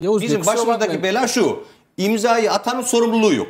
Yavuz Bizim başımızdaki bela şu. imzayı atanın sorumluluğu yok.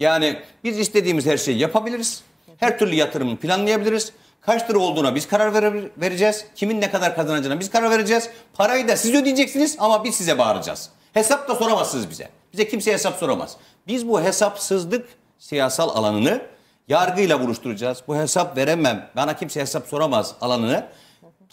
Yani biz istediğimiz her şeyi yapabiliriz. Her türlü yatırımı planlayabiliriz. Kaç lira olduğuna biz karar vere- vereceğiz. Kimin ne kadar kazanacağına biz karar vereceğiz. Parayı da siz ödeyeceksiniz ama biz size bağıracağız. Hesap da soramazsınız bize. Bize kimse hesap soramaz. Biz bu hesapsızlık siyasal alanını yargıyla buluşturacağız. Bu hesap veremem, bana kimse hesap soramaz alanını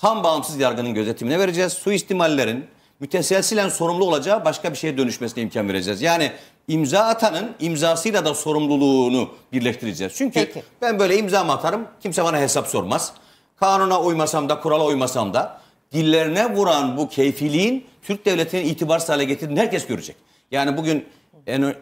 tam bağımsız yargının gözetimine vereceğiz. Suistimallerin müteselsilen sorumlu olacağı başka bir şeye dönüşmesine imkan vereceğiz. Yani imza atanın imzasıyla da sorumluluğunu birleştireceğiz. Çünkü Peki. ben böyle imza mı atarım kimse bana hesap sormaz. Kanuna uymasam da kurala uymasam da dillerine vuran bu keyfiliğin Türk devletinin itibarsız hale getirdiğini herkes görecek. Yani bugün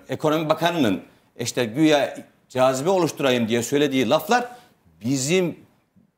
ekonomi bakanının işte güya cazibe oluşturayım diye söylediği laflar bizim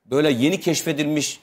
böyle yeni keşfedilmiş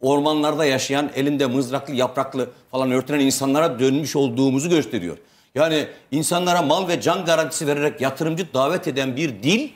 ormanlarda yaşayan elinde mızraklı yapraklı falan örtünen insanlara dönmüş olduğumuzu gösteriyor. Yani insanlara mal ve can garantisi vererek yatırımcı davet eden bir dil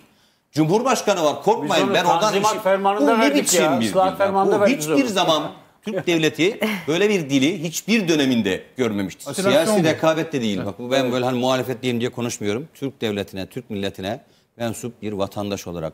Cumhurbaşkanı var korkmayın onu ben oradan Tanzimat işi- Fermanı'nda Bu ne biçim ya, bir dil Bu hiçbir onu. zaman Türk devleti böyle bir dili hiçbir döneminde görmemiştir. Aspirasyon Siyasi bu. rekabet de değil. Bak bu ben böyle hani muhalefet diyeyim diye konuşmuyorum. Türk devletine, Türk milletine mensup bir vatandaş olarak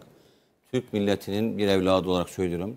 Türk milletinin bir evladı olarak söylüyorum.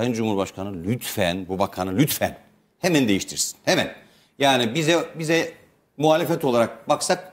Sayın Cumhurbaşkanı lütfen bu bakanı lütfen hemen değiştirsin. Hemen. Yani bize bize muhalefet olarak baksak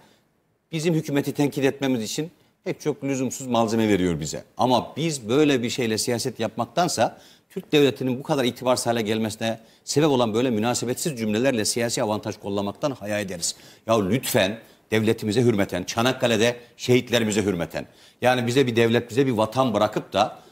bizim hükümeti tenkit etmemiz için pek çok lüzumsuz malzeme veriyor bize. Ama biz böyle bir şeyle siyaset yapmaktansa Türk devletinin bu kadar itibarsız hale gelmesine sebep olan böyle münasebetsiz cümlelerle siyasi avantaj kollamaktan hayal ederiz. Ya lütfen devletimize hürmeten, Çanakkale'de şehitlerimize hürmeten. Yani bize bir devlet, bize bir vatan bırakıp da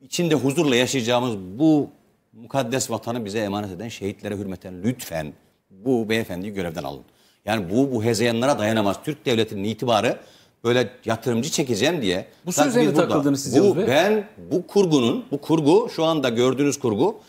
içinde huzurla yaşayacağımız bu mukaddes vatanı bize emanet eden şehitlere hürmeten lütfen bu beyefendiyi görevden alın. Yani bu bu hezeyanlara dayanamaz. Türk devletinin itibarı böyle yatırımcı çekeceğim diye. Bu söze mi takıldınız siz bu, Bey? Ben bu kurgunun, bu kurgu şu anda gördüğünüz kurgu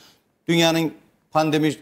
dünyanın pandemi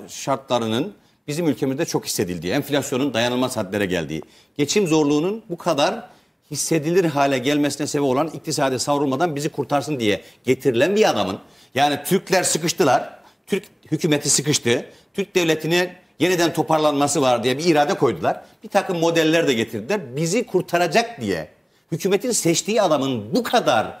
şartlarının bizim ülkemizde çok hissedildiği, enflasyonun dayanılmaz hadlere geldiği, geçim zorluğunun bu kadar hissedilir hale gelmesine sebep olan iktisadi savrulmadan bizi kurtarsın diye getirilen bir adamın yani Türkler sıkıştılar, Türk hükümeti sıkıştı, Türk devletine yeniden toparlanması var diye bir irade koydular. Bir takım modeller de getirdiler. Bizi kurtaracak diye hükümetin seçtiği adamın bu kadar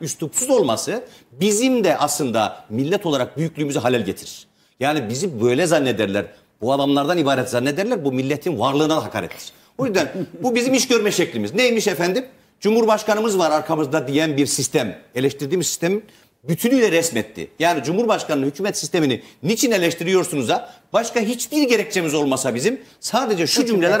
üslupsuz olması bizim de aslında millet olarak büyüklüğümüzü halel getirir. Yani bizi böyle zannederler. Bu adamlardan ibaret zannederler. Bu milletin varlığına hakarettir. O yüzden bu bizim iş görme şeklimiz. Neymiş efendim? Cumhurbaşkanımız var arkamızda diyen bir sistem. Eleştirdiğimiz sistemin bütünüyle resmetti. Yani Cumhurbaşkanlığı hükümet sistemini niçin eleştiriyorsunuz ha? Başka hiçbir gerekçemiz olmasa bizim sadece şu cümleler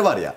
var ya.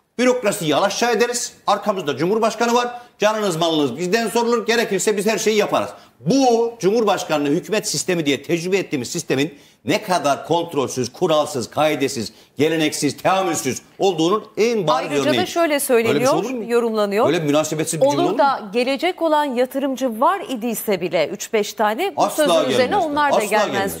Bürokrasiyi alaşağı ederiz. Arkamızda Cumhurbaşkanı var. Canınız malınız bizden sorulur. Gerekirse biz her şeyi yaparız. Bu Cumhurbaşkanlığı hükümet sistemi diye tecrübe ettiğimiz sistemin ne kadar kontrolsüz, kuralsız, kaidesiz, geleneksiz, teamülsüz olduğunun en bariz Ayrıca örneği. da şöyle bir söyleniyor, şey yorumlanıyor. Böyle münasebetsiz bir olur Olur mu? da gelecek olan yatırımcı var idiyse bile 3-5 tane bu Asla sözün üzerine onlar da Asla gelmez, gelmez,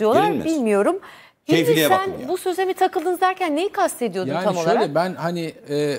diyorlar. gelinmez. Bilmiyorum. Keyfiliğe sen bu söze mi takıldınız derken neyi kastediyordun Yani tam şöyle olarak? ben hani e,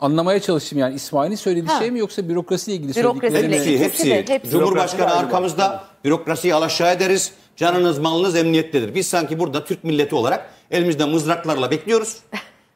anlamaya çalıştım yani İsmail'in söylediği Ha. şey mi yoksa bürokrasiyle ilgili Bürokrasiyle söyledikleri mi? ilgili. Hepsi, hepsi. de, hepsi. Cumhurbaşkanı Bürokrasi arkamızda bürokrasiyi alaşağı ederiz. Canınız malınız emniyettedir. Biz sanki burada Türk milleti olarak elimizde mızraklarla bekliyoruz.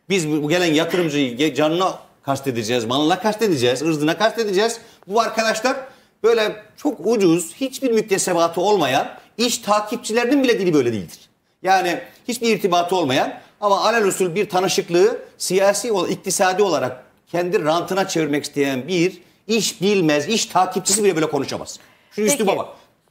Biz bu gelen yatırımcıyı ge- canına kastedeceğiz, malına kastedeceğiz, ırzına kastedeceğiz. Bu arkadaşlar böyle çok ucuz, hiçbir müktesebatı olmayan iş takipçilerinin bile dili böyle değildir. Yani hiçbir irtibatı olmayan ama alelüsül bir tanışıklığı siyasi, ol- iktisadi olarak kendi rantına çevirmek isteyen bir iş bilmez, iş takipçisi bile böyle konuşamaz. Şu Peki. bak.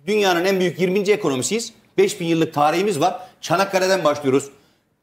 Dünyanın en büyük 20. ekonomisiyiz. 5000 yıllık tarihimiz var. Çanakkale'den başlıyoruz.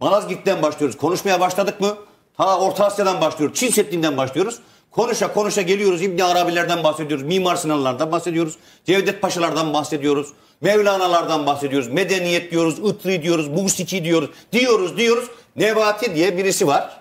Malazgirt'ten başlıyoruz. Konuşmaya başladık mı? Ta Orta Asya'dan başlıyoruz. Çin Seddi'nden başlıyoruz. Konuşa konuşa geliyoruz. İbni Arabilerden bahsediyoruz. Mimar Sinanlardan bahsediyoruz. Cevdet Paşalardan bahsediyoruz. Mevlana'lardan bahsediyoruz. Medeniyet diyoruz. Itri diyoruz. Musiki diyoruz. Diyoruz diyoruz. Nebati diye birisi var.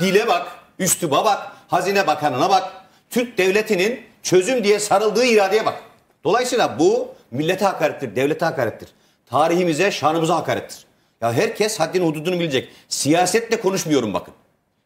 Dile bak. Üsluba bak. Hazine Bakanı'na bak. Türk devletinin çözüm diye sarıldığı iradeye bak. Dolayısıyla bu millete hakarettir, devlete hakarettir. Tarihimize, şanımıza hakarettir. Ya herkes haddini hududunu bilecek. Siyasetle konuşmuyorum bakın.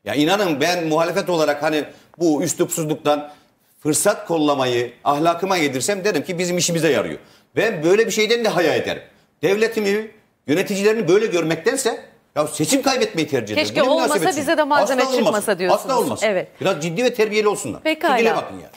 Ya inanın ben muhalefet olarak hani bu üslupsuzluktan fırsat kollamayı ahlakıma yedirsem derim ki bizim işimize yarıyor. Ben böyle bir şeyden de hayal ederim. Devletimi, yöneticilerini böyle görmektense Ya seçim kaybetmeyi tercih eder. Keşke olmasa bize de malzeme Asla olmasın. çıkmasa diyorsunuz. Asla olmasın. Evet. Biraz ciddi ve terbiyeli olsunlar. Pekala. Şu dile bakın ya.